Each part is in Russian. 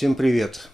Всем привет!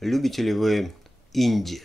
Любите ли вы инди?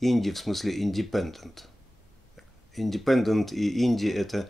Инди в смысле independent. Independent и инди – это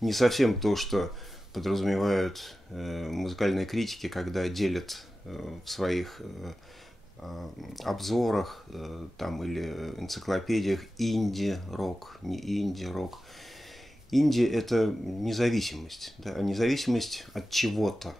не совсем то, что подразумевают э, музыкальные критики, когда делят э, в своих э, обзорах там, или энциклопедиях инди-рок, не инди-рок. Инди – это независимость, да, а независимость от чего-то.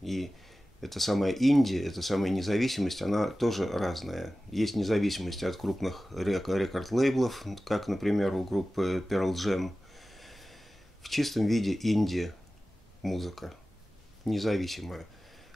И эта самая Индия, эта самая независимость, она тоже разная. Есть независимость от крупных рекорд-лейблов, как, например, у группы Pearl Jam. В чистом виде Индия музыка, независимая.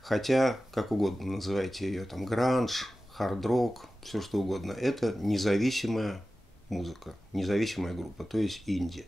Хотя, как угодно называйте ее, там, гранж, хард-рок, все что угодно. Это независимая музыка, независимая группа, то есть Индия.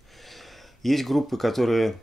Есть группы, которые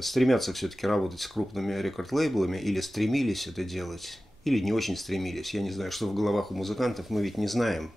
стремятся все-таки работать с крупными рекорд-лейблами или стремились это делать, или не очень стремились. Я не знаю, что в головах у музыкантов, мы ведь не знаем.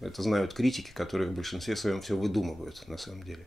Это знают критики, которые в большинстве своем все выдумывают на самом деле.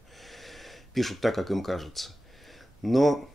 Пишут так, как им кажется. Но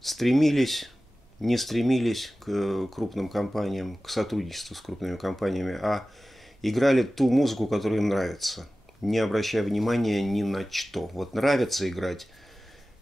стремились, не стремились к крупным компаниям, к сотрудничеству с крупными компаниями, а играли ту музыку, которая им нравится, не обращая внимания ни на что. Вот нравится играть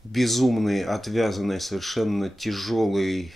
безумный, отвязанный, совершенно тяжелый,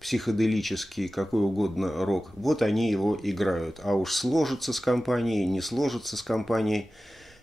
психоделический, какой угодно рок. Вот они его играют. А уж сложится с компанией, не сложится с компанией,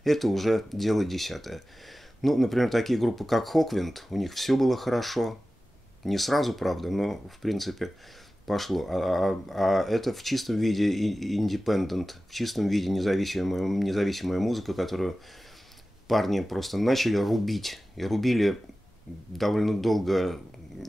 это уже дело десятое. Ну, например, такие группы, как Хоквинд, у них все было хорошо. Не сразу, правда, но, в принципе, пошло. А, а, а это в чистом виде индепендент, в чистом виде независимая, независимая музыка, которую парни просто начали рубить. И рубили довольно долго,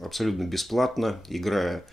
абсолютно бесплатно, играя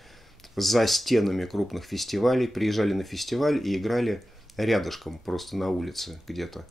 за стенами крупных фестивалей. Приезжали на фестиваль и играли рядышком, просто на улице где-то.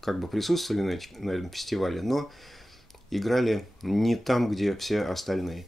Как бы присутствовали на, на этом фестивале, но играли не там, где все остальные.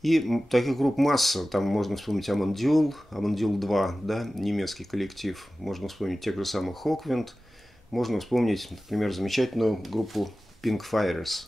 И таких групп масса, там можно вспомнить Амандюл, Амандюл 2, да, немецкий коллектив, можно вспомнить тех же самых Хоквинд – можно вспомнить, например, замечательную группу Pink Fires.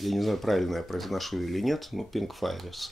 Я не знаю, правильно я произношу или нет, но Pink Fires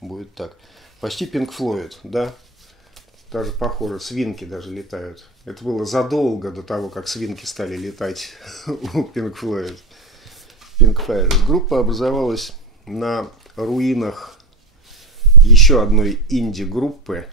будет так. Почти Pink Floyd, да? Даже похоже, свинки даже летают. Это было задолго до того, как свинки стали летать у Pink Floyd. Pink Fires. Группа образовалась на руинах еще одной инди-группы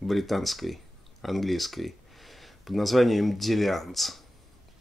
британской, английской – под названием «Девианс».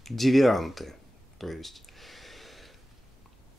Девианты, то есть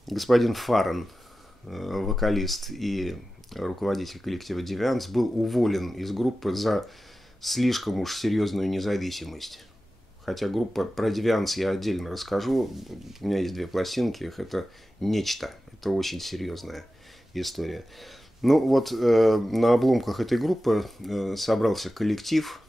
господин Фарен, э, вокалист и руководитель коллектива «Девианс», был уволен из группы за слишком уж серьезную независимость. Хотя группа про «Девианс» я отдельно расскажу. У меня есть две пластинки, их это нечто. Это очень серьезная история. Ну вот э, на обломках этой группы э, собрался коллектив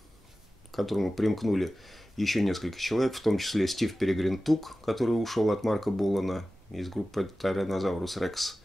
к которому примкнули еще несколько человек, в том числе Стив Перегрин Тук, который ушел от Марка Буллана из группы Tyrannosaurus Rex.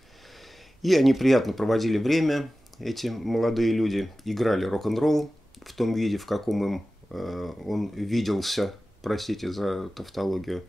И они приятно проводили время, эти молодые люди, играли рок-н-ролл в том виде, в каком им э, он виделся, простите за тавтологию.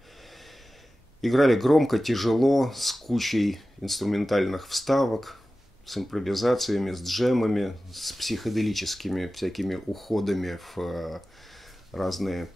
Играли громко, тяжело, с кучей инструментальных вставок, с импровизациями, с джемами, с психоделическими всякими уходами в э, разные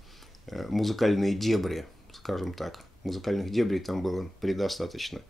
э, музыкальные дебри, скажем так. Музыкальных дебрей там было предостаточно.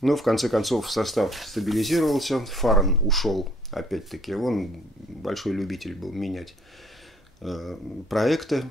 Но в конце концов состав стабилизировался, Фарн ушел опять-таки. Он большой любитель был менять э, проекты.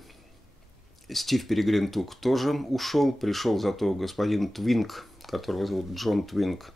Стив Перегринтук тоже ушел, пришел зато господин Твинк, которого зовут Джон Твинк,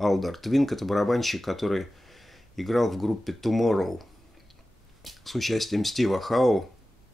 Алдар. Твинк – это барабанщик, который играл в группе Tomorrow с участием Стива Хау.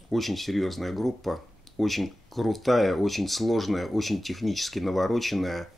Очень серьезная группа, очень крутая, очень сложная, очень технически навороченная,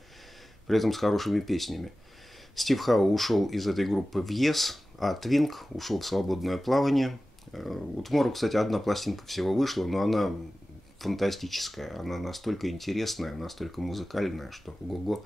при этом с хорошими песнями. Стив Хау ушел из этой группы в ЕС, а Твинк ушел в свободное плавание. Э, у Tomorrow, кстати, одна пластинка всего вышла, но она фантастическая, она настолько интересная, настолько музыкальная, что ого-го.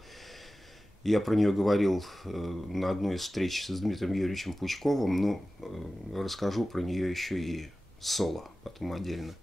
Я про нее говорил э, на одной из встреч с Дмитрием Юрьевичем Пучковым, но э, расскажу про нее еще и соло, потом отдельно.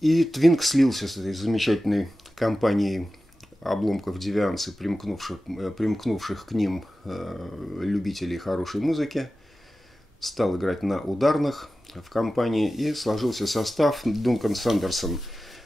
И Твинк слился с этой замечательной компанией обломков девианс и примкнувших, э, примкнувших к ним любителей хорошей музыки. Стал играть на ударных в компании и сложился состав Дункан Сандерсон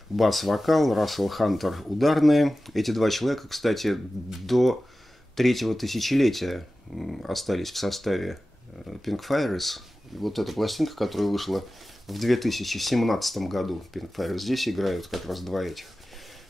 бас-вокал, Рассел Хантер ударные. Эти два человека, кстати, до третьего тысячелетия остались в составе э, Pink Fires. Вот эта пластинка, которая вышла в 2017 году, Pink Fires, здесь играют как раз два этих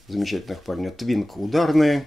замечательных парня. Твинк ударные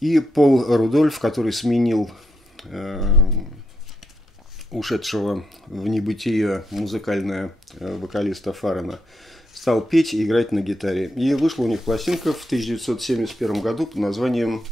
и Пол Рудольф, который сменил э, ушедшего в небытие музыкальная э, вокалиста Фарена, стал петь и играть на гитаре. И вышла у них пластинка в 1971 году под названием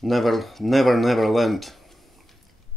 Never, Never Neverland.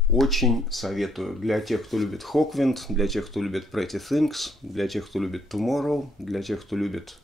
Очень советую для тех, кто любит Хоквинд, для тех, кто любит Pretty Things, для тех, кто любит Tomorrow, для тех, кто любит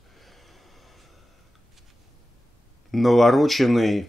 навороченный,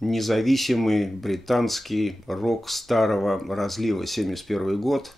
независимый британский рок старого разлива, 71 год.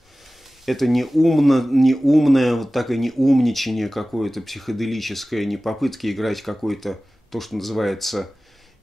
Это не, умно, не умное, вот так и не умничание какое-то психоделическое, не попытки играть какой-то, то, что называется,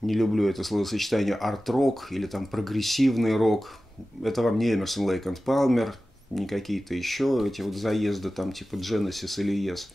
не люблю это словосочетание, арт-рок или там прогрессивный рок. Это вам не Эмерсон, Лейк и Палмер, не какие-то еще эти вот заезды там типа Genesis или Yes.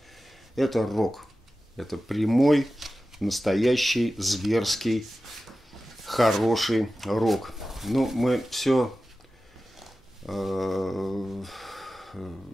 Это рок. Это прямой настоящий, зверский, хороший рок. Ну, мы все, э,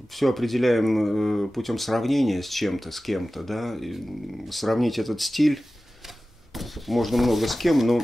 все определяем э, путем сравнения с чем-то, с кем-то, да. И сравнить этот стиль можно много с кем, но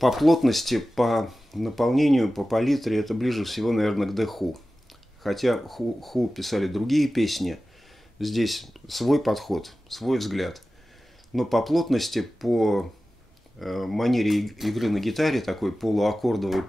по плотности, по наполнению, по палитре это ближе всего, наверное, к Дэху. Хотя Ху, Ху писали другие песни, здесь свой подход, свой взгляд – но по плотности, по э, манере игры на гитаре, такой полуаккордовый,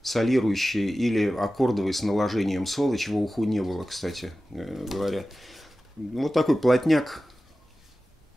полусолирующий или аккордовый с наложением соло, чего уху не было, кстати э, говоря. Вот такой плотняк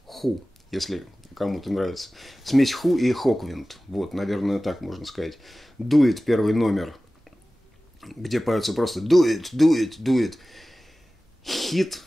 ху, если кому-то нравится. Смесь ху и хоквинд. Вот, наверное, так можно сказать. Дует первый номер, где поется просто it, do it. Хит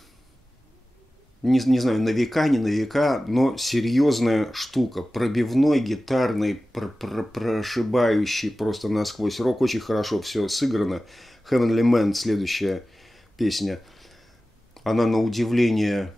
не, не знаю, на века, не на века, но серьезная штука. Пробивной, гитарный, пр пр прошибающий просто насквозь рок. Очень хорошо все сыграно. Heavenly Man, следующая песня. Она на удивление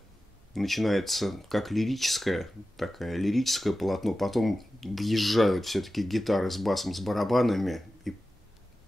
начинается как лирическое, такое лирическое полотно. Потом въезжают все-таки гитары с басом, с барабанами. И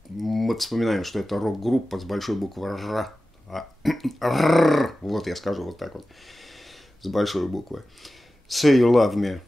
мы вспоминаем, что это рок-группа с большой буквы «Р». А, вот я скажу вот так вот, с большой буквы. Say You Love Me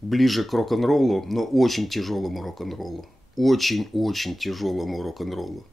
ближе к рок-н-роллу, но очень тяжелому рок-н-роллу. Очень-очень тяжелому рок-н-роллу.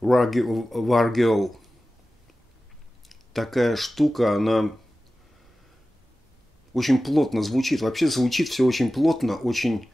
War Girl такая штука, она очень плотно звучит. Вообще звучит все очень плотно, очень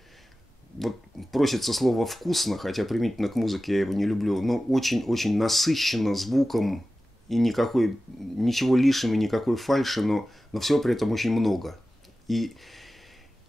вот просится слово вкусно, хотя применительно к музыке я его не люблю, но очень-очень насыщенно звуком, и никакой, ничего лишнего, никакой фальши, но, но всего при этом очень много. И,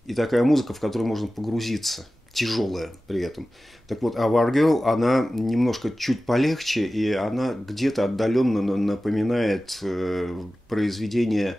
и такая музыка, в которую можно погрузиться, тяжелая при этом. Так вот, а War Girl, она немножко чуть полегче, и она где-то отдаленно напоминает э, произведение,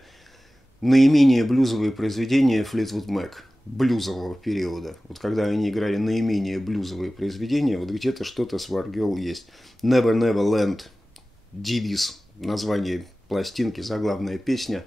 наименее блюзовые произведения Fleetwood Mac блюзового периода. Вот когда они играли наименее блюзовые произведения, вот где-то что-то с War есть. Never Never Land – девиз, название пластинки, заглавная песня.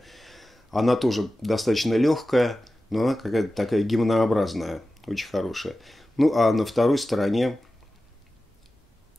Она тоже достаточно легкая, но она какая-то такая гимнообразная, очень хорошая. Ну, а на второй стороне,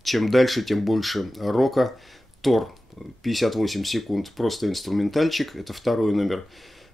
чем дальше, тем больше рока. Тор 58 секунд, просто инструментальчик, это второй номер.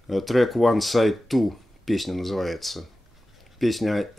Трек One Side Two песня называется. Песня,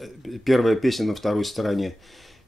первая песня на второй стороне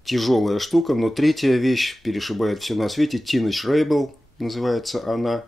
тяжелая штука, но третья вещь перешибает все на свете. Teenage Rebel называется она.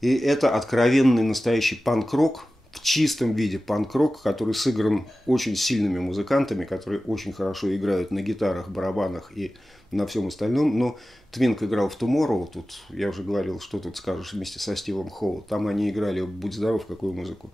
И это откровенный настоящий панк-рок, в чистом виде панк-рок, который сыгран очень сильными музыкантами, которые очень хорошо играют на гитарах, барабанах и на всем остальном. Но Твинк играл в Tomorrow, тут я уже говорил, что тут скажешь, вместе со Стивом Хоу. Там они играли, будь здоров, какую музыку.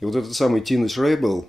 И вот этот самый Teenage Rebel,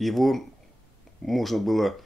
его можно было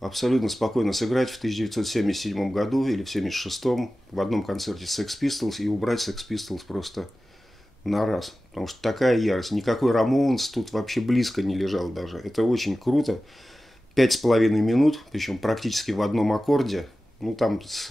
абсолютно спокойно сыграть в 1977 году или в 1976 в одном концерте Sex Pistols и убрать Sex Pistols просто на раз. Потому что такая ярость. Никакой Рамоунс тут вообще близко не лежал даже. Это очень круто. Пять с половиной минут, причем практически в одном аккорде. Ну, там с,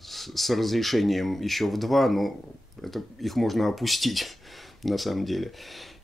с, с разрешением еще в два, но это, их можно опустить на самом деле.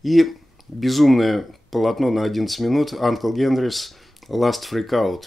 И безумное полотно на 11 минут Uncle Генрис Last Freak Out.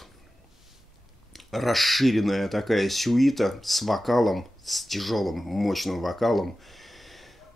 Расширенная такая сюита с вокалом, с тяжелым, мощным вокалом,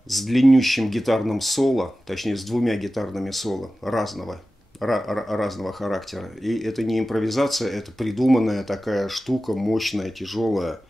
с длиннющим гитарным соло, точнее с двумя гитарными соло разного, разного характера. И это не импровизация, это придуманная такая штука, мощная, тяжелая,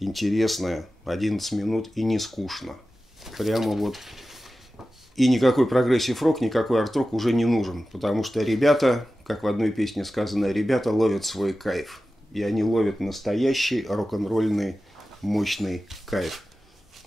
интересная, 11 минут и не скучно. Прямо вот и никакой прогрессив рок, никакой арт-рок уже не нужен, потому что ребята, как в одной песне сказано, ребята ловят свой кайф. И они ловят настоящий рок-н-ролльный мощный кайф.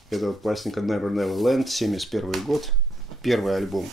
Это вот пластинка Never Never Land, 71 год, первый альбом.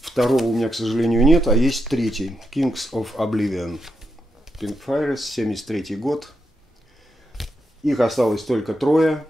Второго у меня, к сожалению, нет, а есть третий, Kings of Oblivion. Pink Fires, 73 год. Их осталось только трое.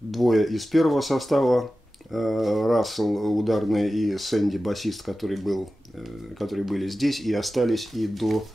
Двое из первого состава, Рассел ударный и Сэнди басист, который, был, э, которые были здесь и остались и до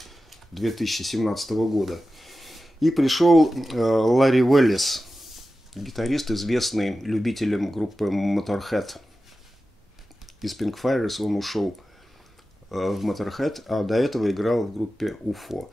2017 года. И пришел э, Ларри Уэллис, гитарист, известный любителем группы Motorhead. Из Pink Fires он ушел в Motorhead, а до этого играл в группе UFO.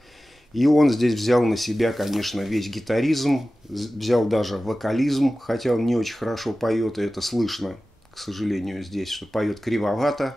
И он здесь взял на себя, конечно, весь гитаризм, взял даже вокализм, хотя он не очень хорошо поет, и это слышно, к сожалению, здесь, что поет кривовато.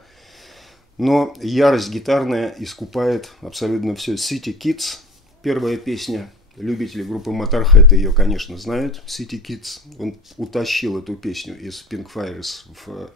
Но ярость гитарная искупает абсолютно все. City Kids, первая песня, любители группы Motorhead ее, конечно, знают. City Kids, он утащил эту песню из Pink Fires в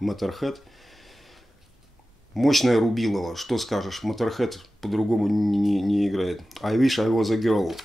Motorhead – Мощная Рубилова, что скажешь, Моторхед по-другому не, не играет. I wish I was a girl,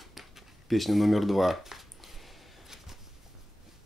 песня номер два.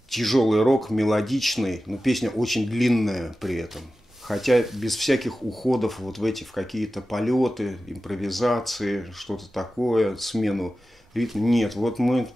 Тяжелый рок, мелодичный, но песня очень длинная при этом. Хотя без всяких уходов вот в эти, в какие-то полеты, импровизации, что-то такое, смену ритма. Нет, вот мы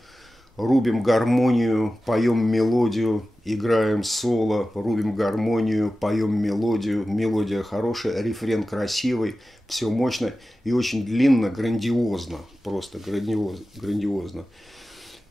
рубим гармонию, поем мелодию, играем соло, рубим гармонию, поем мелодию, мелодия хорошая, рефрен красивый, все мощно и очень длинно, грандиозно, просто грандиоз, грандиозно.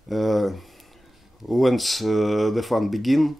Uh, When's the Fun Begin,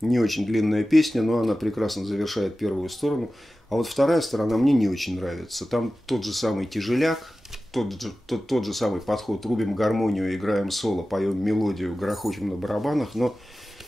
не очень длинная песня, но она прекрасно завершает первую сторону. А вот вторая сторона мне не очень нравится. Там тот же самый тяжеляк, тот же, тот, тот же самый подход. Рубим гармонию, играем соло, поем мелодию, грохочем на барабанах, но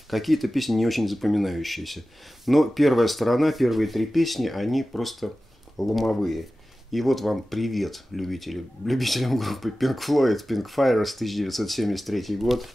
какие-то песни не очень запоминающиеся. Но первая сторона, первые три песни, они просто ломовые. И вот вам привет, любители, любителям группы Pink Floyd, Pink Fires, 1973 год,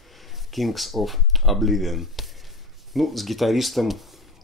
Kings of Oblivion. Ну, с гитаристом,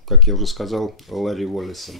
как я уже сказал, Ларри Уоллесом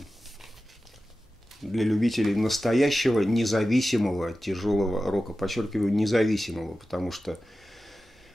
для любителей настоящего независимого тяжелого рока. Подчеркиваю, независимого, потому что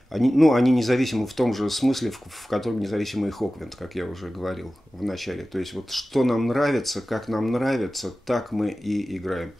они, ну, они независимы в том же смысле, в, в котором независимый Хоквинд, как я уже говорил в начале. То есть вот что нам нравится, как нам нравится, так мы и играем.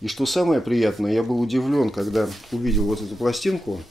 И что самое приятное, я был удивлен, когда увидел вот эту пластинку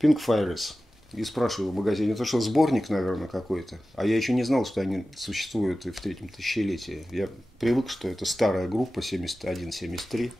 Pink Fires – и спрашиваю в магазине, это что, сборник, наверное, какой-то? А я еще не знал, что они существуют и в третьем тысячелетии. Я привык, что это старая группа 71-73.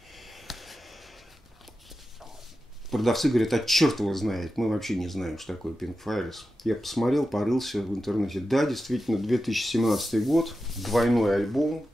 Продавцы говорят, а черт его знает, мы вообще не знаем, что такое Pink Fires. Я посмотрел, порылся в интернете. Да, действительно, 2017 год, двойной альбом,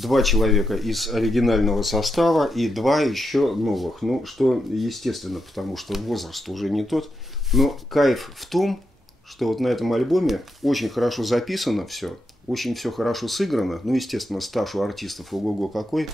два человека из оригинального состава и два еще новых. Ну, что естественно, потому что возраст уже не тот. Но кайф в том, что вот на этом альбоме очень хорошо записано все, очень все хорошо сыграно. Ну, естественно, стаж у артистов ого-го какой.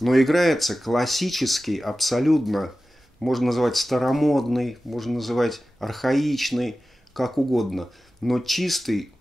Но играется классический, абсолютно, можно называть старомодный, можно называть архаичный, как угодно. Но чистый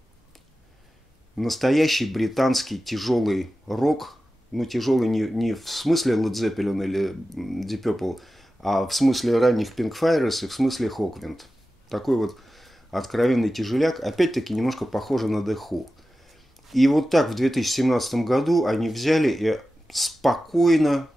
настоящий британский тяжелый рок, ну тяжелый не, не в смысле Led Zeppelin или Deep Purple, а в смысле ранних Pink Fires и в смысле Hawkwind. Такой вот откровенный тяжеляк, опять-таки немножко похоже на The Who. И вот так в 2017 году они взяли и спокойно,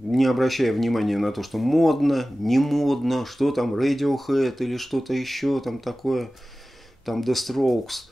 не обращая внимания на то, что модно, не модно, что там Radiohead или что-то еще там такое, там The Strokes.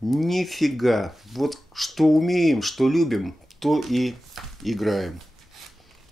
Нифига. Вот что умеем, что любим, то и играем.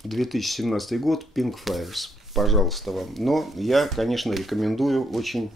2017 год, Pink Fires. Пожалуйста вам. Но я, конечно, рекомендую очень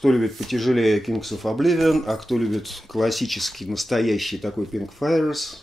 кто любит потяжелее Kings of Oblivion, а кто любит классический, настоящий такой Pink Fires,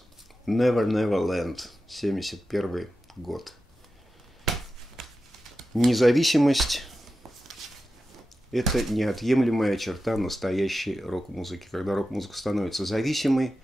Never Never Land, 71 год. Независимость – это неотъемлемая черта настоящей рок-музыки. Когда рок-музыка становится зависимой,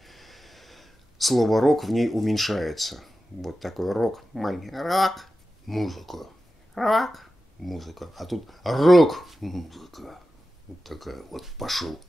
слово «рок» в ней уменьшается. Вот такой рок, маленький рок, музыка, рок, музыка. А тут рок-музыка. Вот такая вот пошел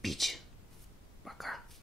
пить.